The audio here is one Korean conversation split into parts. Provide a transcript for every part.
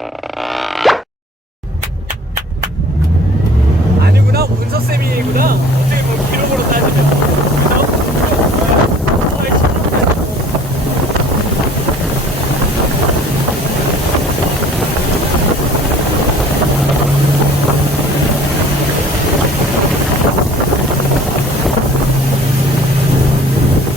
Uh...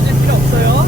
이 너무 낮아질 필요 없어요.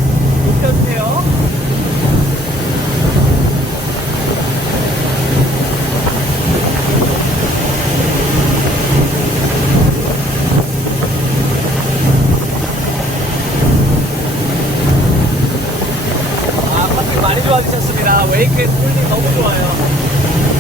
아, 파트 많이 좋아지셨습니다. 웨이크의 홀딩 너무 좋아요.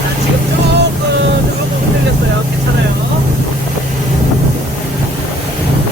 자, 지금 조금, 조금 흔들렸어요. 괜찮아요.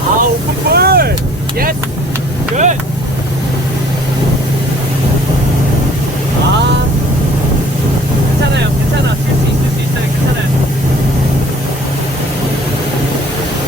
아, 오픈풀! 예스! 굿! 아, 괜찮아요. 괜찮아. 쉴 수 있을 수 있어요. 괜찮아요.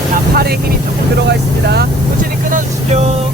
자, 팔에 힘이 조금 들어가 있습니다. 꾸준히 끊어주시죠.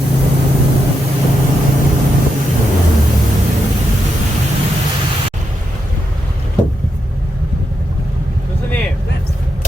교수님,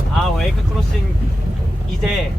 아 웨이크 크로싱 이제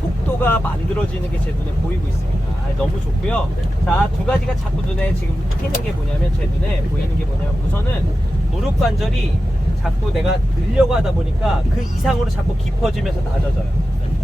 속도가 만들어지는 게 제 눈에 보이고 있습니다. 아, 너무 좋고요. 자, 두 가지가 자꾸 눈에 지금 띄는 게 뭐냐면 제 눈에 보이는 게 뭐냐면 우선은 무릎 관절이 자꾸 내가 늘려고 하다 보니까 그 이상으로 자꾸 깊어지면서 낮아져요.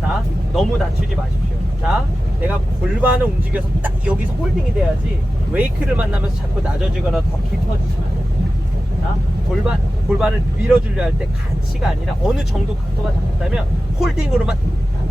자, 너무 낮추지 마십시오. 자, 내가 골반을 움직여서 딱 여기서 홀딩이 돼야지 웨이크를 만나면서 자꾸 낮아지거나 더 깊어지시면 안 돼요. 자, 골반, 골반을 밀어주려 할 때 가치가 아니라 어느 정도 각도가 잡혔다면 홀딩으로만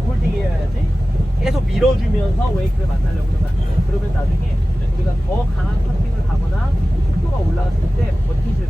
홀딩 해야지 계속 밀어주면서 웨이크를 만나려고 그러면 안. 그러면 나중에 우리가 더 강한 커팅을 가거나 속도가 올라갔을 때 버티지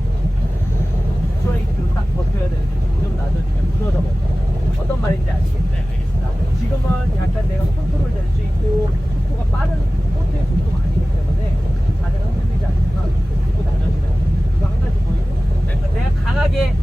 스트레이트로 딱 버텨야 되는데 점점 낮아지면 무너져 버려요. 어떤 말인지 아시겠죠? 네, 알겠습니다. 지금은 약간 내가 컨트롤 될 수 있고 속도가 빠른 포트의 속도가 아니기 때문에 자세가 흔들리지 않지만 속도 낮아지면 그거 한 가지 보이고 내가, 내가 강하게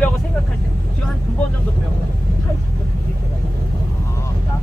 버틸려고 생각할 때 지금 한 두 번 정도 배웠어요. 팔 잡고 밀릴 때가 있어요. 자,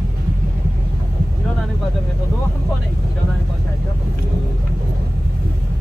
일어나는 과정에서도 한 번에 일어나는 것이 아니라 그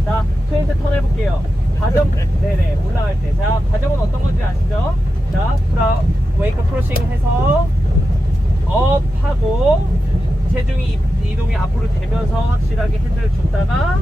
자, 트윈트 턴 해볼게요. 과정, 네네, 올라갈 때. 자, 과정은 어떤 건지 아시죠? 자, 프라, 웨이크 크로싱 해서, 업 하고, 체중이 이- 이동이 앞으로 되면서 확실하게 핸들을 줬다가,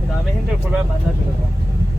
그 다음에 핸들 골반 만나주는 거.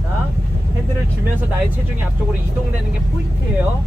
자, 핸들을 주면서 나의 체중이 앞쪽으로 이동되는 게 포인트예요.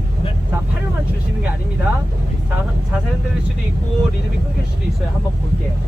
자, 팔로만 주시는 게 아닙니다. 자, 자세 흔들릴 수도 있고, 리듬이 끊길 수도 있어요. 한번 볼게요.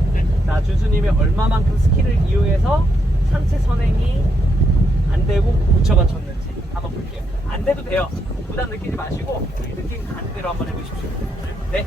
자, 준수님이 얼마만큼 스킬을 이용해서 상체 선행이 안 되고 고쳐가 쳤는지 한번 볼게요. 안 돼도 돼요. 부담 느끼지 마시고 느낌 가는 대로 한번 해보십시오. 네.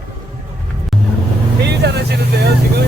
제일 잘하시는데요, 지금.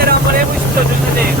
제대로 한번 해보십시오, 누님.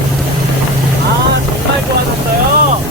아, 정말 좋아졌어요.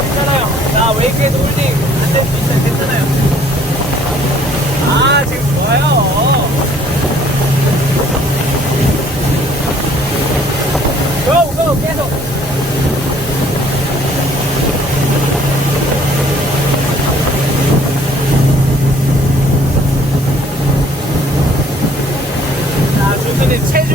괜찮아요. 나 웨이크에도 홀딩 안될수 괜찮아요. 아, 지금